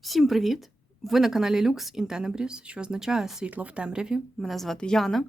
Всім привіт! Ви на каналі Lux in Tenebris, що означає світло в темряві. Мене звати Яна.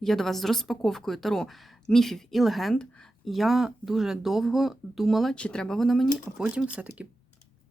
Я до вас з розпаковкою таро міфів і легенд. Я дуже довго думала, чи треба вона мені, а потім все-таки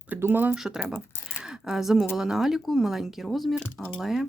придумала, що треба. Е, Замовила на Аліку маленький розмір, але е,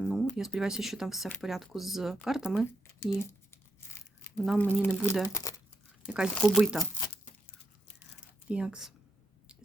ну, я сподіваюся, що там все в порядку з картами, і вона мені не буде якась побита. Якс.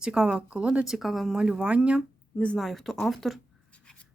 Цікава колода, цікаве малювання. Не знаю, хто автор.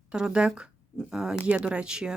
Тародек Е, є, до речі,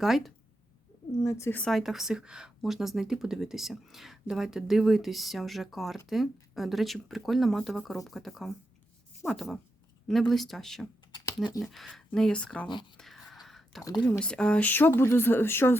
гайд на цих сайтах всіх. Можна знайти, подивитися. Давайте дивитися вже карти. Е, До речі, прикольна матова коробка така. Матова, не блистяща, не, не, не яскрава. Так, дивимось. Е, Що буду що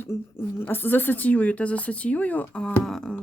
засоціюю, те засоціюю, а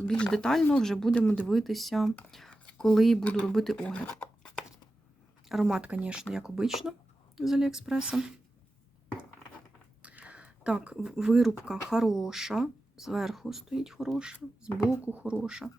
більш детально вже будемо дивитися коли буду робити огляд. Аромат, звісно, як обично, з Аліекспреса. Так, вирубка хороша. Зверху стоїть хороша, збоку хороша.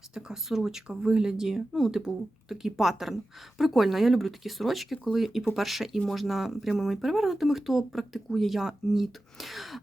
Ось така сорочка в вигляді, ну, типу, такий паттерн. Прикольно, я люблю такі сорочки, коли і, по-перше, і можна прямими і перевернутими, хто практикує, я ніт.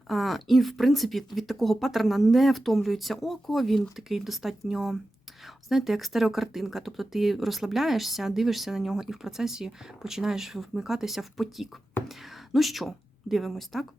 А, і, в принципі, від такого паттерна не втомлюється око, він такий достатньо знаєте, як стереокартинка. Тобто ти розслабляєшся, дивишся на нього і в процесі починаєш вмикатися в потік. Ну що, дивимось, так?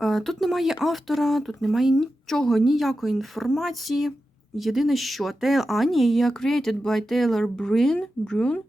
Е, Тут немає автора, тут немає нічого, ніякої інформації. Єдине, що Tail, а, ні, є created by Taylor Bryn, Brun.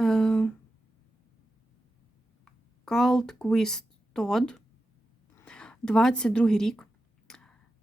Е, Cult Quiz Todd. 22 рік.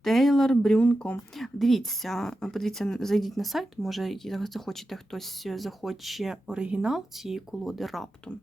Taylor Brun.com. Дивіться, подивіться, зайдіть на сайт, може, захочете хтось захоче оригінал цієї колоди раптом,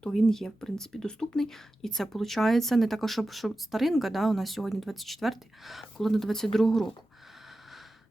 то він є, в принципі, доступний. І це, виходить, не така, щоб, щоб старинка, да, у нас сьогодні 24-й, колода 22-го року.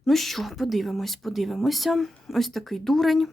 Ну що, подивимось, подивимося. Ось такий дурень.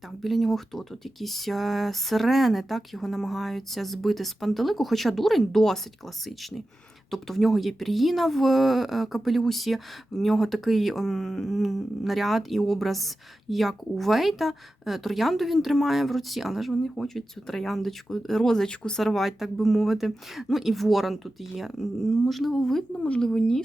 Так, біля нього хто тут? Якісь е, сирени, так, його намагаються збити з пантелику, хоча дурень досить класичний. Тобто в нього є пір'їна в е, капелюсі, в нього такий ем, наряд і образ, як у Вейта. Е, Троянду він тримає в руці, але ж вони хочуть цю трояндочку, розочку сорвати, так би мовити. Ну і ворон тут є. Можливо, видно, можливо, ні.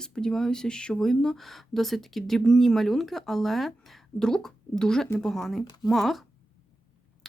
Сподіваюся, що видно. Досить такі дрібні малюнки, але друк дуже непоганий. Маг,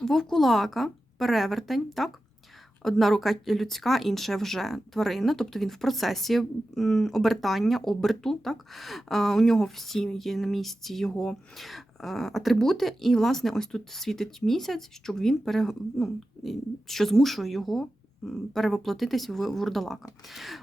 вовкулака, перевертень, так? Одна рука людська, інша вже тварина, тобто він в процесі обертання, оберту. Так? У нього всі є на місці його е, атрибути, і, власне, ось тут світить місяць, щоб він пере, ну, що змушує його перевоплотитись в вурдалака.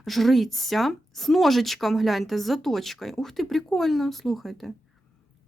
Жриця з ножичком, гляньте, з заточкою. Ух ти, прикольно, слухайте.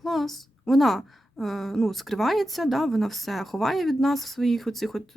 Клас. Вона е, ну, скривається, да, вона все ховає від нас в своїх оцих от.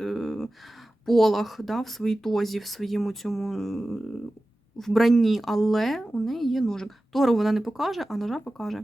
Полах, да, в своїй тозі, в своєму цьому е, вбранні, але у неї є ножик. Тору вона не покаже, а ножа покаже.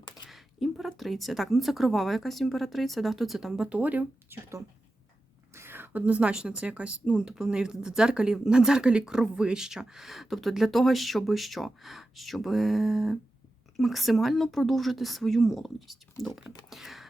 Імператриця. Так, ну це кровава якась імператриця, да, хто це там Баторів чи хто? Однозначно, це якась, ну, тобто в неї в дзеркалі, на дзеркалі кровища. Тобто для того, щоб що? Щоб максимально продовжити свою молодість. Добре.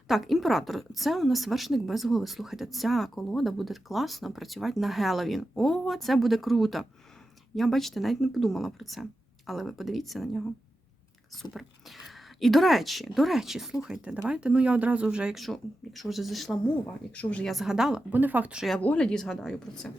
Так, імператор, це у нас вершник без голови. Слухайте, ця колода буде класно працювати на Геловін. О, це буде круто. Я, бачите, навіть не подумала про це. Але ви подивіться на нього. Супер. І до речі, до речі, слухайте, давайте. Ну, я одразу вже, якщо, якщо вже зайшла мова, якщо вже я згадала, бо не факт, що я в огляді згадаю про це.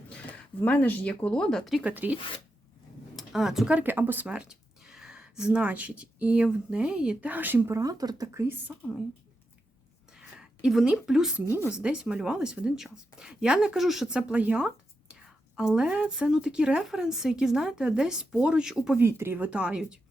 В мене ж є колода тріка-тріт, цукерки або смерть. Значить, і в неї теж імператор такий самий. І вони плюс-мінус десь малювались в один час. Я не кажу, що це плагіат, але це ну, такі референси, які, знаєте, десь поруч у повітрі витають.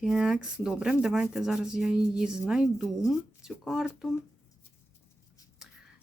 Так, добре, давайте зараз я її знайду, цю карту.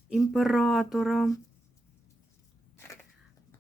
Імператора.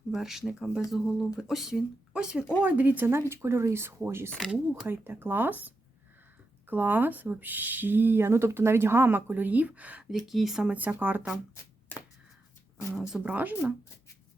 Вершника без голови. Ось він. Ось він. Ой, дивіться, навіть кольори схожі. Слухайте, клас. Клас, взагалі. Ну, тобто навіть гама кольорів, в якій саме ця карта е, зображена,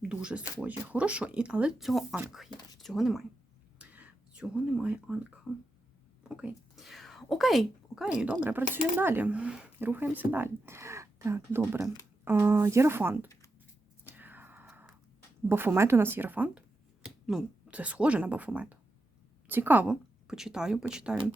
дуже схожі. Хорошо, але цього анг є. Цього немає. Цього немає ангха. Окей. Окей, окей, добре, працюємо далі. Рухаємося далі. Так, добре. А, Єрофант. Бафомет у нас єрофант. Ну, це схоже на Бафомет. Цікаво. Почитаю, почитаю.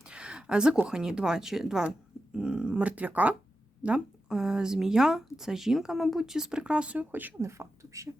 Е, Закохані два, два мертвяка. Да? Е, Змія, це жінка, мабуть, з прикрасою, хоча не факт взагалі.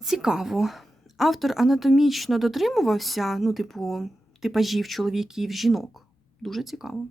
Цікаво. Автор анатомічно дотримувався, ну, типу, типажів чоловіків, жінок. Дуже цікаво.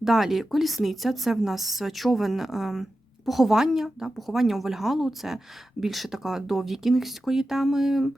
Далі, колісниця це в нас човен е, поховання. Да? Поховання у Вальгалу це більше така до вікінгської теми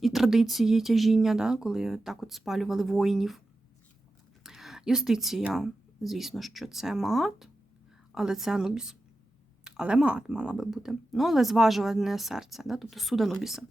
і традиції тяжіння, да? коли так от спалювали воїнів. Юстиція, звісно, що це Маат, але це Анубіс. Але Маат мала би бути. Ну, але зважуване серце, да? тобто суд Анубіса.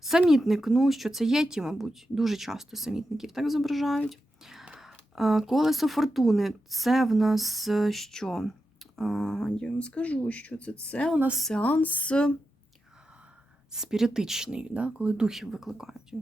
Самітник, ну що це єті, мабуть, дуже часто самітників так зображають. Колесо фортуни це в нас е, що? Я вам скажу, що це. Це у нас сеанс спіритичний, да? коли духів викликають.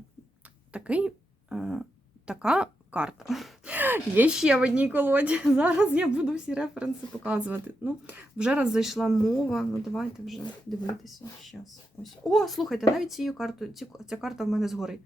Такий, е, така карта. Є ще в одній колоді. Зараз я буду всі референси показувати. Ну, вже раз зайшла мова, ну давайте вже дивитися. Щас. Ось. О, слухайте, навіть цією картою, ці, ця карта в мене згори.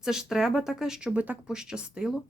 Це ж треба таке, щоб так пощастило.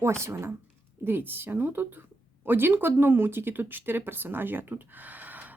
Ось вона. Дивіться, ну тут один к одному, тільки тут чотири персонажі, а тут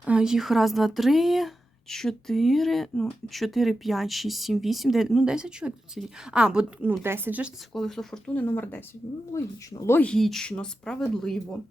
е, їх раз, два, три, чотири, ну, чотири, п'ять, шість, сім, вісім, дев'ять, ну, десять чоловік тут сидить. А, бо ну, 10 же це колесо фортуни номер 10. Ну, логічно, логічно, справедливо.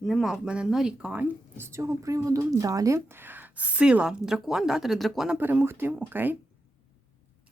Нема в мене нарікань з цього приводу. Далі. Сила. Дракон, да, треба дракона перемогти, окей.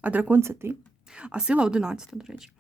А дракон це ти. А сила 11, до речі.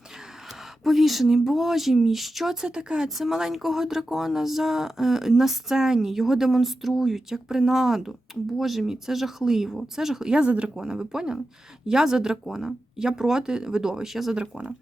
Повішений, боже мій, що це таке? Це маленького дракона за, е, на сцені, його демонструють як принаду. Боже мій, це жахливо. Це жахливо. Я за дракона, ви поняли? Я за дракона. Я проти видовищ, я за дракона.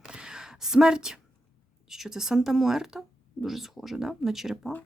Смерть. Що це? Санта Муерта? Дуже схоже, да? на черепах.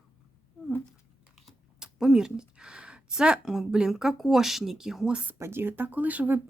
Помірність. Це, о, блін, кокошники, господі. Та коли ж ви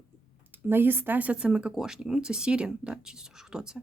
наїстеся цими кокошниками? Ну, це Сірін, да? чи хто це?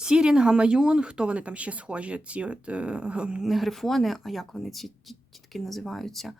Сірін, Гамаюн, хто вони там ще схожі? Ці от, е, не грифони, а як вони ці тітки називаються?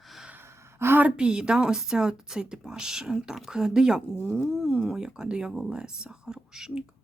Гарпії, да? ось це от, цей типаж. Так, диявол. О, яка дияволеса, хорошенька.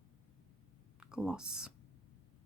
Клас.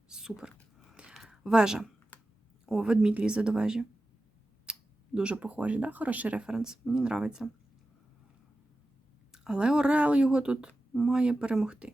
Супер. Вежа. О, ведмідь лізе до вежі. Дуже похожі, да? Хороший референс. Мені подобається. Але Орел його тут має перемогти.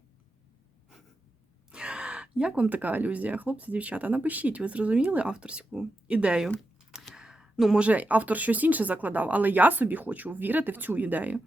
Як вам така алюзія, хлопці, дівчата? Напишіть, ви зрозуміли авторську ідею? Ну, може, автор щось інше закладав, але я собі хочу вірити в цю ідею.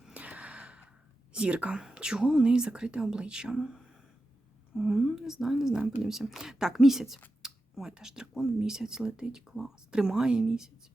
Зірка. Чого у неї закрите обличчя? Не знаю, не знаю, подивимося. Так, місяць. Ой, теж дракон місяць летить. Клас. Тримає місяць.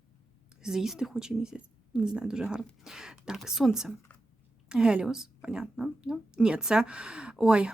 З'їсти хоче місяць. Не знаю, дуже гарно. Так, сонце. Геліос, понятно. Ні, це. Ой.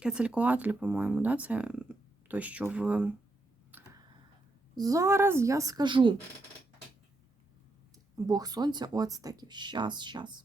Кецелькоатлі, по-моєму, да? це той, що в. Зараз я скажу. Бог сонця у ацтеків. Щас, щас.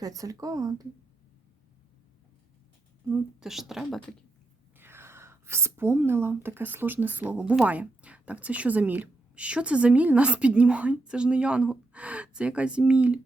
Кецелькоатль. Ну, це ж треба таке. Вспомнила таке сложне слово. Буває. Так, це що за міль? Що це за міль нас піднімає? Це ж не янгол. Це якась міль.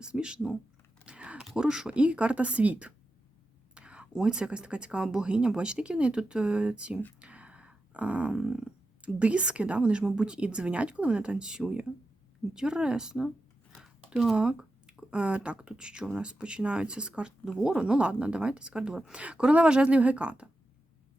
Смішно. Хорошо. І карта світ. Ой, це якась така цікава богиня. Бачите, які в неї тут е, ці ем, диски, да? вони ж, мабуть, і дзвенять, коли вона танцює. Інтересно. Так. Е, так, тут що у нас починаються з карт двору? Ну ладно, давайте з карт двору. Королева жезлів Геката.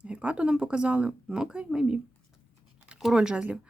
Гекату нам показали. Ну, окей, maybe. Король жезлів.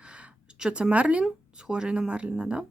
Що це Мерлін? Схожий на Мерліна, да?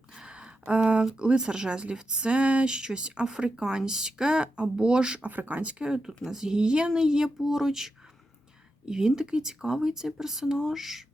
Е, лицар жезлів це щось африканське або ж африканське. Тут у нас гієни є поруч. І він такий цікавий, цей персонаж.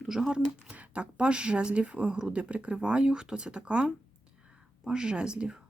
Дуже гарно. Так, паж жезлів, е, груди прикриваю. Хто це така? Паж жезлів.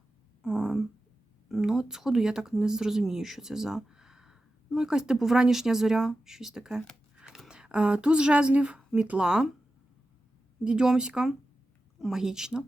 Ну, от сходу я так не зрозумію, що це за. Ну, якась типу вранішня зоря, щось таке. Туз жезлів, мітла відьомська, магічна.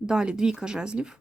Далі двійка жезлів.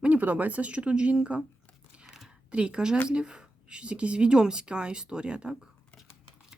Мені подобається, що тут жінка. Трійка жезлів. Щось якась відьомська історія, так?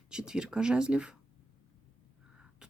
Четвірка жезлів.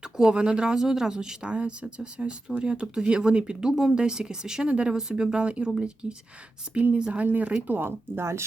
Ковен одразу, одразу читається ця вся історія. Тобто вони під дубом десь якесь священне дерево собі обрали і роблять якийсь спільний загальний ритуал. Далі.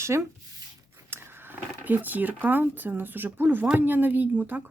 П'ятірка. Це у нас уже полювання на відьму, так?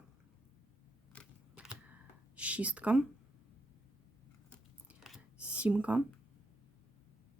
Шістка. Сімка.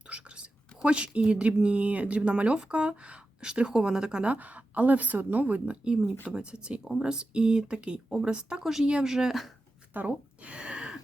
Дуже красиво. Хоч і дрібні, дрібна мальовка, штрихована така, да? але все одно видно. І мені подобається цей образ. І такий образ також є вже в таро.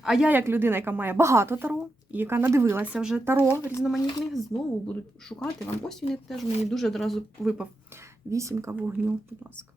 А я, як людина, яка має багато таро, яка надивилася вже таро різноманітних, знову буду шукати вам. Ось він теж мені дуже одразу випав. Вісімка вогню, будь ласка.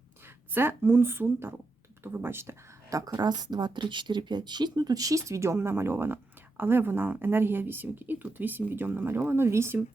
Це Мунсун Таро. Тобто, ви бачите, так, раз, два, три, чотири, п'ять, шість. Ну тут шість відьом намальовано, але вона енергія вісімки. І тут вісім відьом намальовано, вісім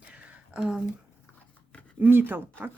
е, мітал, так?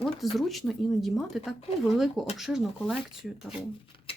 От зручно іноді мати таку велику обширну колекцію таро,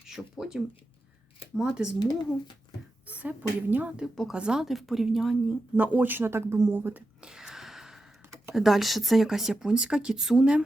щоб потім мати змогу все порівняти, показати в порівнянні, наочно, так би мовити. Далі це якась японська кіцуне.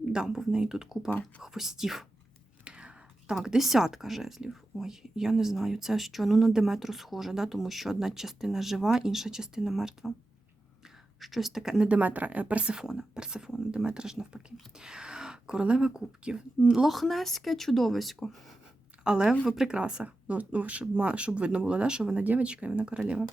Да, бо в неї тут купа хвостів. Так, десятка жезлів. Ой, я не знаю, це що? Ну, на Деметру схоже, да? тому що одна частина жива, інша частина мертва. Щось таке, не Деметра, е, Персифона. Персифона, Деметра ж навпаки. Королева кубків. Лохнеське чудовисько. Але в прикрасах. Ну, ну, щоб, щоб видно було, да, що вона дівчинка і вона королева.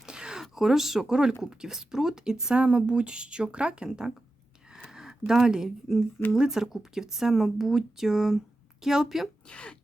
Хорошо, король кубків спрут, і це, мабуть, що кракен, так? Далі, лицар кубків, це, мабуть, е, келпі.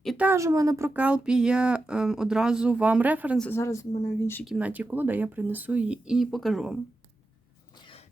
І теж у мене про келпі є е, одразу вам референс. Зараз в мене в іншій кімнаті колода, я принесу її і покажу вам.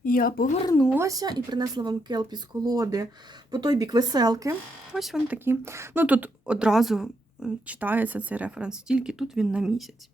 Я повернулася і принесла вам келпі з колоди по той бік веселки. Ось вони такі. Ну тут одразу е, читається цей референс, тільки тут він на місяць.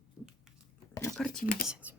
На карті місяць.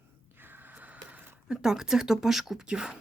Так, це хто паш кубків?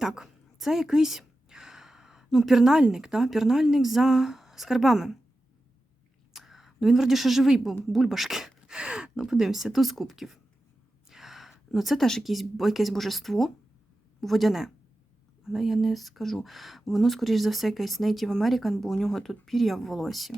Так, це якийсь ну, пірнальник, да? пірнальник за скарбами. Ну, він вроді ще живий, бо бульбашки. Ну, подивимося, туз кубків. Ну, це теж якийсь, бо- якесь божество водяне. Але я не скажу. Воно, скоріш за все, якийсь Native American, бо у нього тут пір'я в волосі.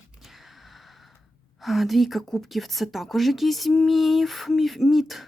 Двійка кубків це також якийсь міф, міф міт.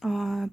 А,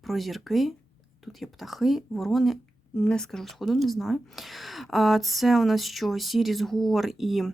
про зірки. Тут є птахи, ворони. Не скажу сходу, не знаю. Це у нас що? Сірі з гор і.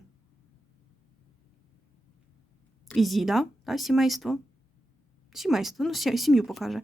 Ізіда, та, сімейство. Сімейство, ну, сім'ю покаже.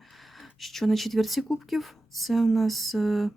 Що на четвірці кубків це у нас е,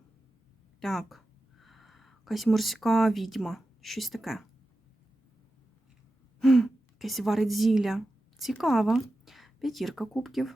так, якась морська відьма, щось таке. Якесь варить зілля. Цікаво. П'ятірка кубків.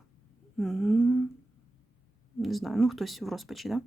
Не знаю, ну хтось в розпачі, да?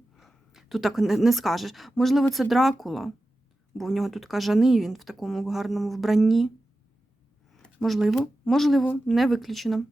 Тут так не, не скажеш. Можливо, це Дракула, бо в нього тут кажани, він в такому гарному вбранні. Можливо, можливо, не виключено.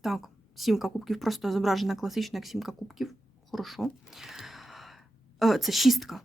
Так, сімка кубків просто зображена класично, як сімка кубків. Хорошо. Е, Це шістка.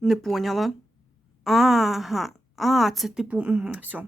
Не поняла. Ага. А, це типу. Угу, все.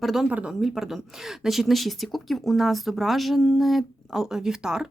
Пардон, пардон, міль, пардон. Значить, на шістці кубків у нас зображене е, вівтар,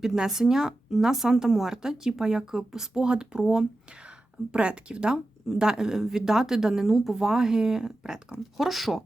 піднесення на Санта Муерта, типа як спогад про предків? Да, е, віддати данину поваги предкам. Хорошо.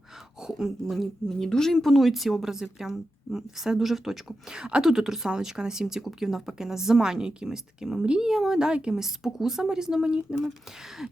Мені, мені дуже імпонують ці образи, прям все дуже в точку. А тут от русалочка на сімці кубків навпаки нас заманює якимись такими мріями, да, якимись спокусами різноманітними.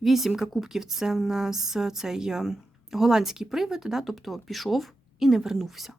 Вісімка кубків це в нас цей е, голландський привид, да, тобто пішов і не вернувся.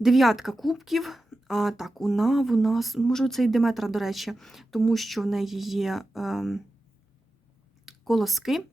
Дев'ятка кубків. А, так, Нав у нас, може, це і Деметра, до речі, тому що в неї є е, колоски.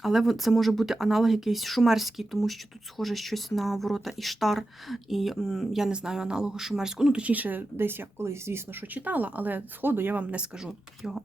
Але це може бути аналог якийсь шумерський, тому що тут схоже щось на ворота Іштар, і я не знаю аналогу шумерського. Ну, точніше, десь я колись, звісно, що читала, але сходу я вам не скажу його.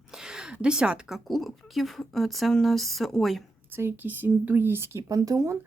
Десятка кубків. е, Це у нас ой, це якийсь індуїзький пантеон.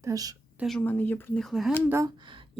Теж теж у мене є про них легенда.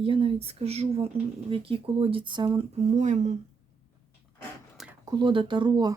Я навіть скажу вам, в якій колоді це, по-моєму, колода Таро,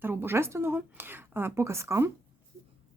Таро Божественного по казкам.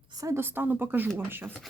Все достану, покажу вам зараз.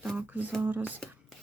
Так, зараз.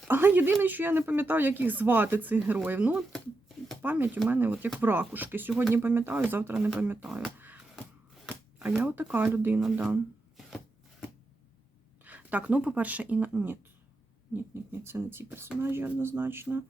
Але єдине, що я не пам'ятаю, як їх звати цих героїв. Ну, пам'ять у мене от як в ракушки. Сьогодні пам'ятаю, завтра не пам'ятаю. А я отака людина, да. Так, ну, по-перше, і на. Ні. Ні, ні, ні, це не ці персонажі однозначно.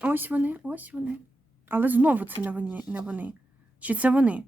Ось вони, ось вони. Але знову це не вони, не вони. Чи це вони?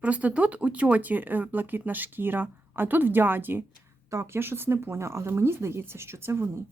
Просто тут у тьоті е, блакитна шкіра, а тут в дяді. Так, я щось не поняла, але мені здається, що це вони.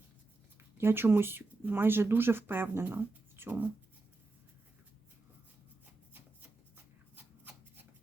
Я чомусь майже дуже впевнена в цьому.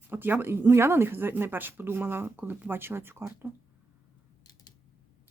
От я, ну я на них найперше подумала, коли побачила цю карту.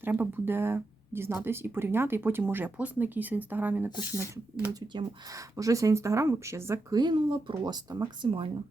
Треба буде дізнатись і порівняти, і потім, може, я пост на якийсь в інстаграмі напишу на цю, на цю тему. Бо щось я інстаграм взагалі закинула просто максимально.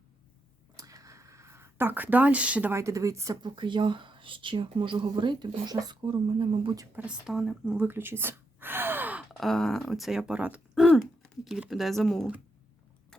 Так, далі давайте дивитися, поки я ще можу говорити, бо вже скоро мене, мабуть, перестане ну, виключиться е, оцей апарат, який відповідає за мову.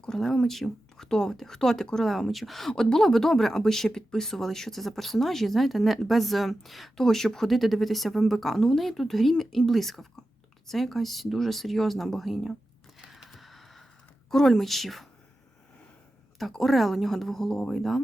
Королева мечів. Хто ти? Хто ти, королева мечів? От було би добре, аби ще підписували, що це за персонажі, знаєте, не без е, того, щоб ходити дивитися в МБК. Ну, в неї тут грім і блискавка. Тобто це якась дуже серйозна богиня. Король мечів. Так, Орел у нього двоголовий, да?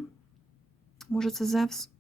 Може, це Зевс?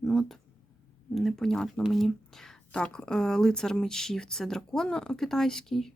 Ну от, непонятно мені. Так, е, лицар мечів це дракон китайський.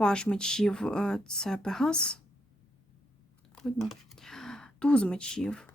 Паж мечів е, це Пегас. Видно. Туз мечів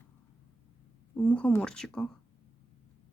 в мухоморчиках.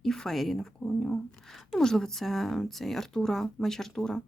І фейрі навколо нього. Ну, можливо, це цей Артура, меч Артура.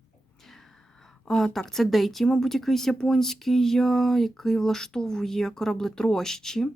А, так, це Дейті, мабуть, якийсь японський, е, який влаштовує кораблетрощі.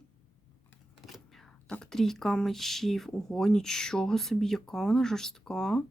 Так, трійка мечів. Ого, нічого собі, яка вона жорстка.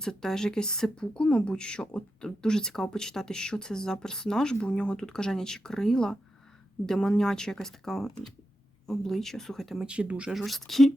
Це теж якесь сепуку, мабуть, що. От дуже цікаво почитати, що це за персонаж, бо у нього тут кажанячі крила, демоняча якась така обличчя. Слухайте, мечі дуже жорсткі.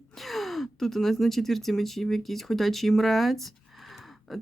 Тут у нас на четвірці мечів якийсь ходячий мрець.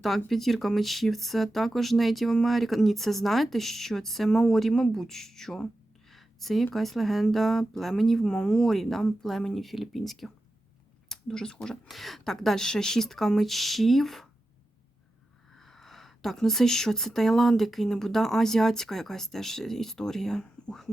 Так, п'ятірка мечів це також Native American. Ні, це знаєте що? Це Маорі, мабуть, що. Це якась легенда племенів Маорі, да? племенів філіппінських. Дуже схоже. Так, далі шістка мечів. Так, ну це що? Це Таїланд який-небудь, да? азіатська якась теж історія. Ух,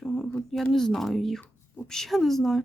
цього, я не знаю їх. Взагалі не знаю.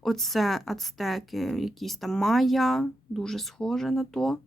Оце ацтеки, якісь там майя, дуже схоже на то.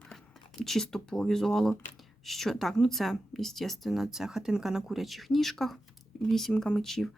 Чисто по візуалу. Що, так, ну це, звісно, це хатинка на курячих ніжках, вісімка мечів.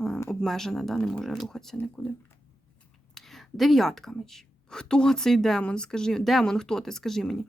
Е, Обмежена, да? не може рухатися нікуди. Дев'ятка мечів. Хто цей демон? Скажи, демон, хто ти? Скажи мені.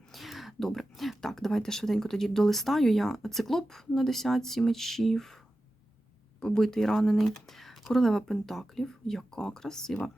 Добре. Так, давайте швиденько тоді долистаю. Я циклоп на десятці мечів. Побитий, ранений. Королева Пентаклів. Яка красива.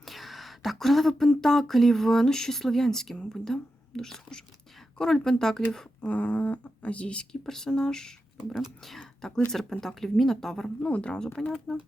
Так, королева Пентаклів, ну, щось слов'янське, мабуть, да? Дуже схоже. Король Пентаклів, е, азійський персонаж. Добре. Так, лицар Пентаклів, Мінотавр. Ну, одразу, понятно.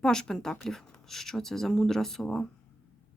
Паш Пентаклів. Що це за мудра сова?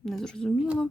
Незрозуміло.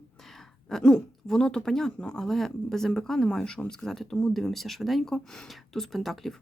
Е, Ну, воно то понятно, але без МБК не маю що вам сказати, тому дивимося швиденько. Туз Пентаклів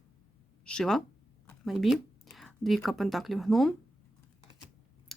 Шива, Майбі. Двійка Пентаклів Гном.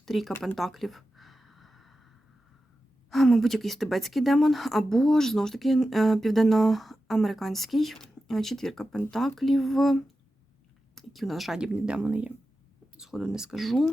Трійка Пентаклів. Мабуть, якийсь тибетський демон, або ж, знову ж таки, е, південноамериканський. Е, Четвірка Пентаклів. Які у нас жадібні демони є? Сходу не скажу.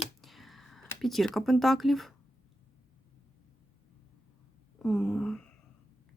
П'ятірка Пентаклів.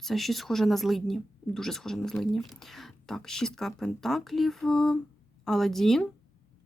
Це щось схоже на злидні. Дуже схоже на злидні. Так, шістка пентаклів. Аладдін.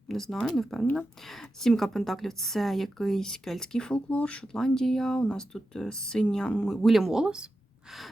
Не знаю, не впевнена. Сімка пентаклів це якийсь кельтський фольклор, Шотландія. У нас тут е, синя Вільям Волос.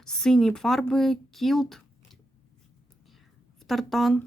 Сині фарби, кілт, тартан.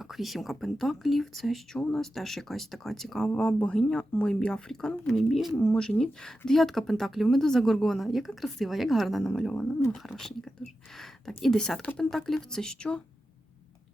Так, вісімка пентаклів. Це що у нас? Теж якась така цікава богиня. Мойбі Африкан, мейбі, може ні. Дев'ятка пентаклів, медуза Горгона. Яка красива, як гарно намальована. Ну, хорошенька дуже. Так, і десятка пентаклів це що?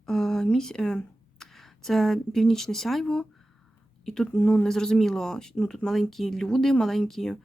Е, е, Це північне сяйво. І тут ну, незрозуміло, ну тут маленькі люди, маленькі,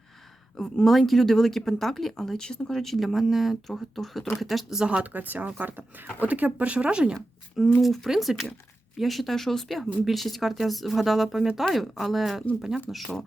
маленькі люди, великі пентаклі, але, чесно кажучи, для мене трохи, трохи, трохи теж загадка ця карта. Отаке перше враження. Ну, в принципі, я вважаю, що успіх. Більшість карт я вгадала, пам'ятаю, але ну, понятно, що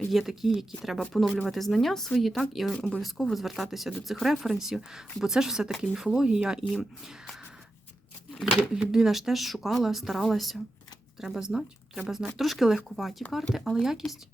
є такі, які треба поновлювати знання свої, так, і обов'язково звертатися до цих референсів, бо це ж все-таки міфологія, і людина ж теж шукала, старалася. Треба знати, треба знати. Трошки легкуваті карти, але якість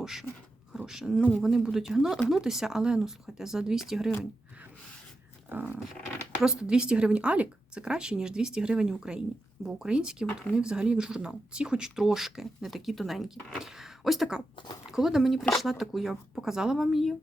хороша. хороша. Ну, вони будуть гнутися, але ну слухайте, за 200 гривень. Просто 200 гривень Алік це краще, ніж 200 гривень в Україні. Бо українські от вони взагалі як журнал. Ці хоч трошки, не такі тоненькі. Ось така. Колода мені прийшла таку, я показала вам її.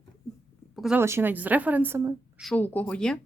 Показала ще навіть з референсами, що у кого є,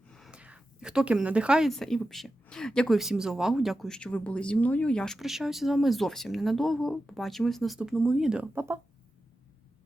хто ким надихається і взагалі. Дякую всім за увагу. Дякую, що ви були зі мною. Я ж прощаюся з вами зовсім ненадовго. Побачимось в наступному відео. Па-па!